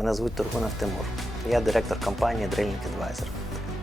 Мене звуть Тургунов Тимур. Я директор компанії Drilling Advisor.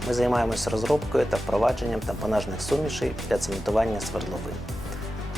Ми займаємося розробкою та впровадженням тампонажних сумішей для цементування свердловин.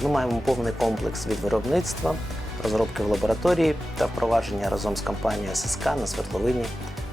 Ми маємо повний комплекс від виробництва, розробки в лабораторії та впровадження разом з компанією ССК на свердловині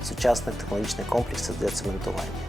сучасних технологічних комплексів для цементування.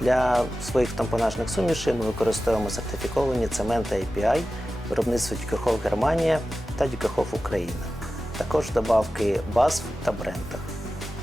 Для своїх тампонажних сумішей ми використовуємо сертифіковані цементи API, виробництво Дюкерхов Германія та Дюкерхов Україна. Також добавки BASF та Брента.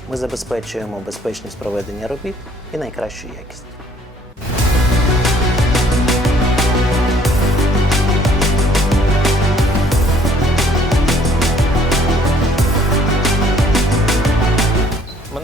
Ми забезпечуємо безпечність проведення робіт і найкращу якість.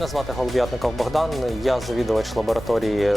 Мене звати Голуб'ятников Богдан, я завідувач лабораторії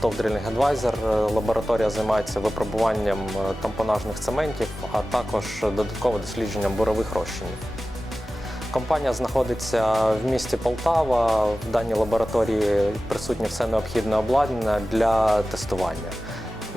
ТОВ Drilling Advisor. Лабораторія займається випробуванням е, тампонажних цементів, а також додатково дослідженням бурових розчинів. Компанія знаходиться в місті Полтава. В даній лабораторії присутнє все необхідне обладнання для тестування.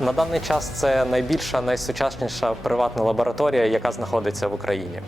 На даний час це найбільша, найсучасніша приватна лабораторія, яка знаходиться в Україні.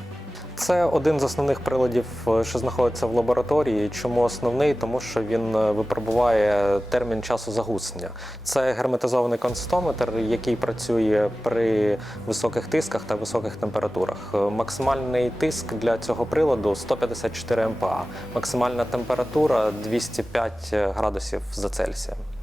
Це один з основних приладів, е, що знаходиться в лабораторії. Чому основний? Тому що він е, випробуває термін часу загуснення. Це герметизований консистометр, який працює при високих тисках та високих температурах. Е, Максимальний тиск для цього приладу 154 МПа, максимальна температура 205 градусів за Цельсієм.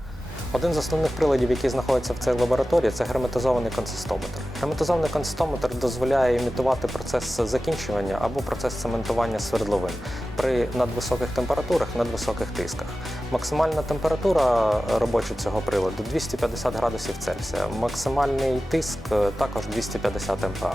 Один з основних приладів, які знаходяться в цій лабораторії, це герметизований консистометр. Герметизований консистометр дозволяє імітувати процес закінчування або процес цементування свердловин при надвисоких температурах, надвисоких тисках. Максимальна температура робоча цього приладу 250 градусів Цельсія. Максимальний тиск е, також 250 МПа.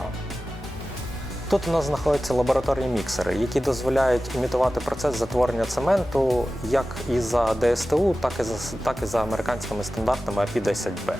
Тут у нас знаходяться лабораторні міксери, які дозволяють імітувати процес затворення цементу як і за ДСТУ, так і за, так і за американськими стандартами API-10B.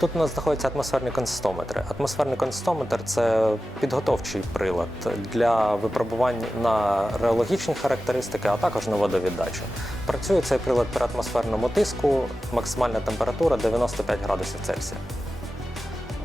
Тут у нас знаходяться атмосферні консистометри. Атмосферний консистометр це підготовчий прилад для випробувань на реологічні характеристики, а також на водовіддачу. Працює цей прилад при атмосферному тиску, максимальна температура 95 градусів Цельсія.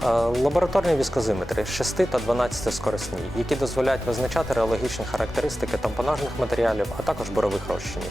Е, Лабораторні віскозиметри 6 та 12 скорисні, які дозволяють визначати реологічні характеристики тампонажних матеріалів, а також бурових розчинів.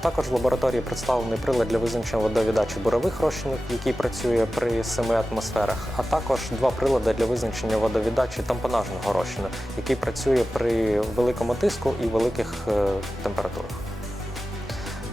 Також в лабораторії представлений прилад для визначення водовіддачі бурових розчинів, який працює при 7 атмосферах, а також два прилади для визначення водовіддачі тампонажного розчину, який працює при великому тиску і великих е, температурах.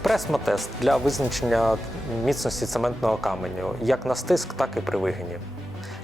Пресмотест для визначення міцності цементного каменю як на стиск, так і при вигині.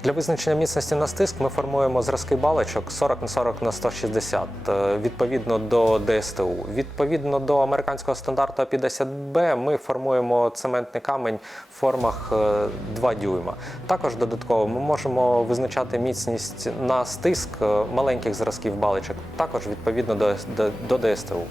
Для визначення міцності на стиск ми формуємо зразки балочок 40 на 40 на 160 е, відповідно до ДСТУ. Відповідно до американського стандарту API-10B ми формуємо цементний камень в формах е, 2 дюйма. Також додатково ми можемо визначати міцність на стиск е, маленьких зразків балочок, також відповідно до, до, до ДСТУ.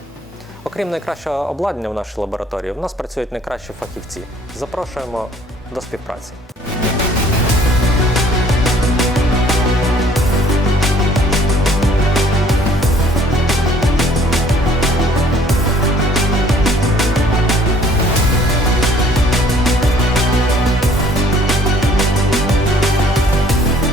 Окрім найкращого обладнання в нашій лабораторії, в нас працюють найкращі фахівці. Запрошуємо до співпраці.